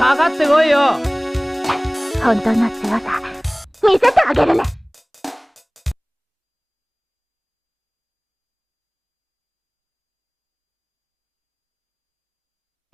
かかってこいよ。本当の強さ見せてあげるね。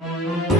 やっ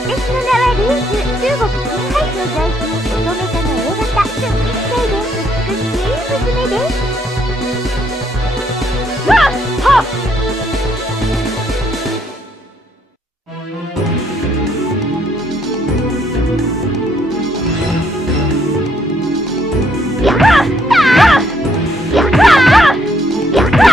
私の名はリース。中国近海町在住乙女座の A 型。純一性です美しい娘です。わっ！はっ！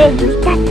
で言いた。い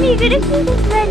見苦しいですわ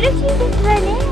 苦しいですわね。